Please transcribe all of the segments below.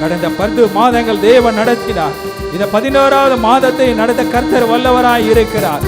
கடந்த பத்து மாதங்கள் தேவன் நடத்தினார். இந்த பதினோராவது மாதத்தை நடத்த கர்த்தர் வல்லவராய் இருக்கிறார்.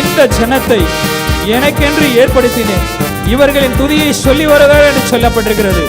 இந்த ஜனத்தை எனக்கென்று ஏற்படுத்தினேன். இவர்களின் துதியை சொல்லி வருகிறார் என்று சொல்லப்பட்டிருக்கிறது.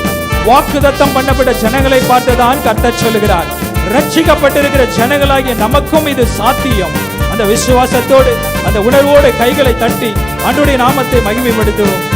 வாக்குதத்தம் பண்ணப்பட்ட ஜனங்களை பார்த்துதான் கர்த்தர் சொல்லுகிறார். ரட்சிக்கப்பட்டிருக்கிற ஜனங்களாகிய நமக்கும் இது சாத்தியம். அந்த விசுவாசத்தோடு அந்த உணர்வோடு கைகளை தட்டி அன்றுடைய நாமத்தை மகிமைப்படுத்துவோம்.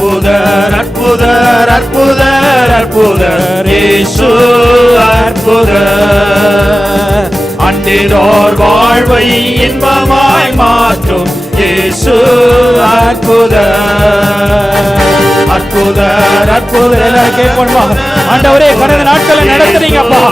அற்புதர் அற்புதர் அற்புதர் அற்புதர். ஏசு அற்புதர். அன்றினோர் வாழ்வை இன்பமாய் மாற்றும். ஏசு அற்புதர். அற்புதர் அற்புதர். எல்லாரும் கேட்போமா ஆண்டவரே கடந்த நாட்களை நடத்துறீங்கப்பா.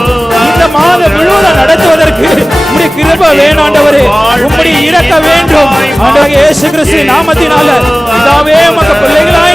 இந்த மாத முழுவதும் நடத்துவதற்கு உங்களுடைய கிருப வேணும் ஆண்டவரே. உங்களுடைய இறக்க வேண்டும். ஆண்டவரே இயேசு கிறிஸ்து நாமத்தினால. இதாவே உமக்கு பிள்ளைகளாய்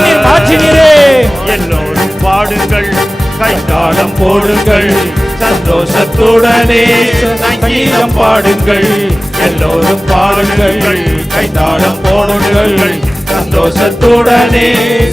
கைத்தாளம் போடுங்கள். சந்தோஷத்துடனே சங்கீதம் பாடுங்கள். எல்லோரும் பாடுங்கள். கைத்தாளம் போடுங்கள். சந்தோஷத்துடனே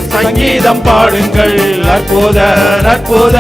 சங்கீதம் பாடுங்கள். அற்புத அற்புத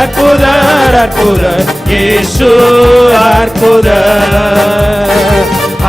அற்புத அற்புத. இயேசு அற்புத.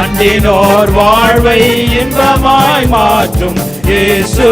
அண்டினோர் வாழ்வை இன்பமாய் மாற்றும். இயேசு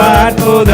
அற்புத.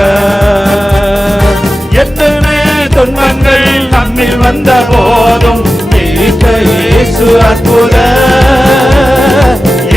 துன்பங்கள் நம்மில் வந்த போதும் இயேசு அற்புதர்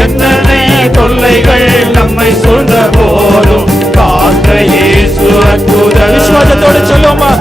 எத்தனை தொல்லைகள் நம்மை சூழ்ந்த போதும் காத்த இயேசு அற்புதர் விசுவாசத்தோடு சொல்லுவோமா?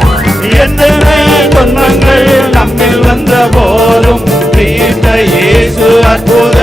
எத்தனை துன்பங்கள் நம்மில் வந்த போதும் தீர்த்த இயேசு அற்புத.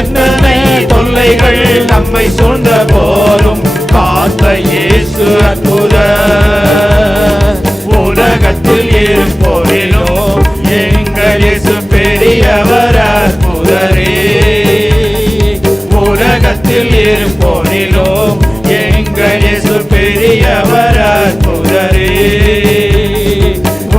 எத்தனை தொல்லைகள் நம்மை சூழ்ந்த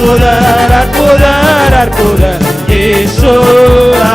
அற்புதர் அற்புதர் அற்புதர் இயேசு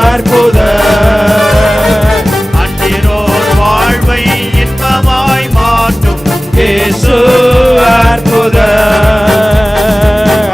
அற்புதர் அன்றினோர் வாழ்வை இன்பமாய் மாற்றும். இயேசு அற்புதர்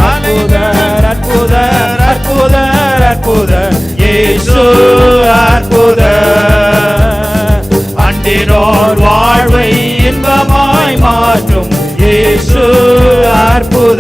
அற்புதர் அற்புதர் அற்புதர் அற்புதர் இயேசு அற்புதர் அன்றினோர் வாழ்வை இன்பமாய் மாற்றும். இயேசு அற்புதர்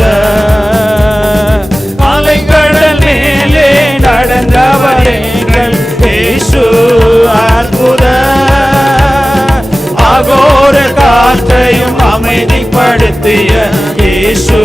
காற்றையும் அமைதிப்படுத்திய இயேசு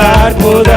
அற்புத.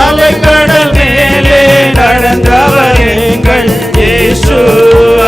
அலைக்கடல் மேலே நடந்தவர் எங்கள் இயேசு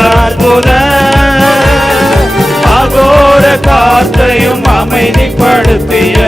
அற்புத. அகோர காத்தையும் அமைதிப்படுத்திய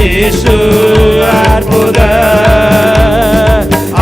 இயேசு அற்புத.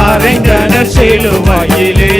அரைந்தனர் சிலுவையிலே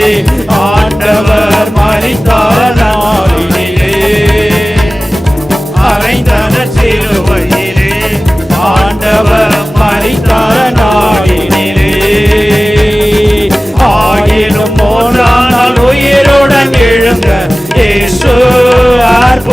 ஆண்டவர் மறித்தார்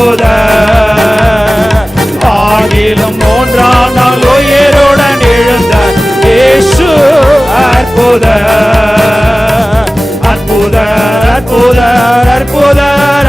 போத ஆகிலும் மூன்றாம் நாள் உயிருடன் எழுந்த இயேசு அற்புத அற்புத அற்புத அற்புத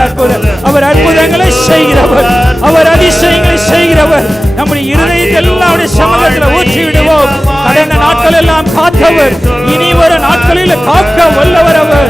அற்புத. அவர் அற்புதங்களை செய்கிறவர் அவர் அதிசயங்களை செய்கிறவர். நம்முடைய இருதயத்தை எல்லாம் சமூகத்தில் ஊற்றி விடுவோம் கடந்த நாட்கள் எல்லாம் காத்தவர் இனி வரும் நாட்களில் காக்க வல்லவர் அவர்.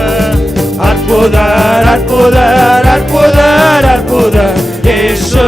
அற்புதர் அற்புதர் அற்புதர் அற்புதர். இயேசு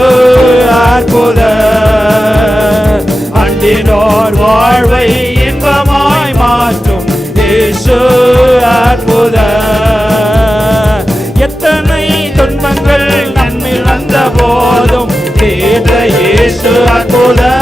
அற்புதர். அன்றினோர் வாழ்வை இன்பமாய் மாற்றும். இயேசு அற்புதர். எத்தனை துன்பங்கள் நம்மில் வந்த போதும் தீர்த்த இயேசு அற்புதர்.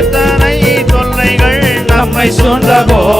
எத்தனை தொல்லைகள் நம்மை சொன்ன போதும்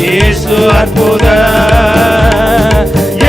இயேசு அற்புத.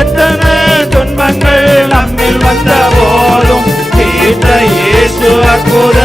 எத்தனை துன்பங்கள் நம்மில் வந்த போதும் தீர்த்த இயேசு அற்புத.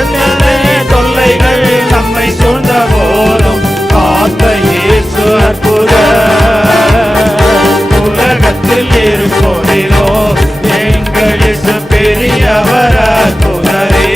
எத்தனை தொல்லைகள் நம்மை சூழ்ந்த போதும் காத்த இயேசு அற்புத. உலகத்தில் இருப்போதிலோ எங்கள் இயேசு பெரியவர் அற்புதரே.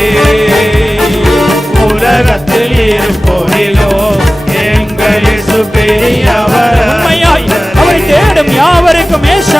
உலகத்தில் இருப்போதிலோ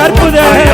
அற்புதர்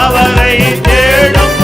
அவரை தேடும்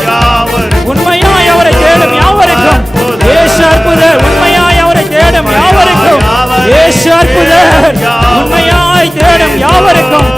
உண்மையாய் அவரை தேடும் யாவருக்கும். ஏசு அற்புதர் உண்மையாய் அவரை தேடும் யாவருக்கும். ஏசு அற்புதர் உண்மையாய் தேடும் யாவருக்கும்.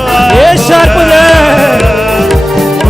ஏசு அற்புதர்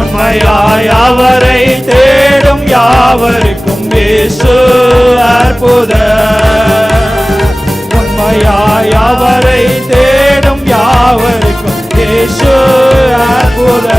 உண்மையாய் அவரை தேடும் யாவருக்கும். அற்புத உண்மையாய் அவரை தேடும் யாவருக்கும். இயேசு அற்புத அற்புதர்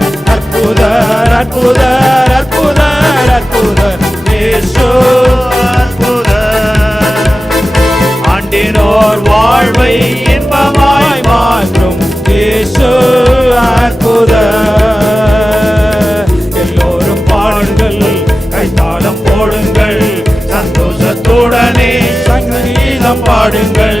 பாடுங்கள்.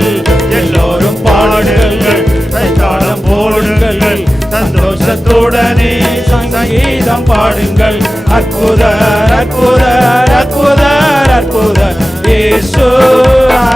எல்லோரும் பாடுங்கள். கைத்தாளம் போடுங்கள். சந்தோஷத்துடனே சங்கீதம் பாடுங்கள். அற்புதர் அற்புதர் அற்புதர் அற்புதர் இயேசு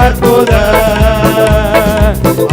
அற்புதர்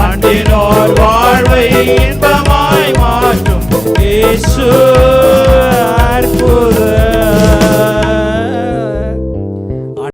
ஆண்டினோர் வாழ்வை இன்பமாய் மாற்றும். இயேசு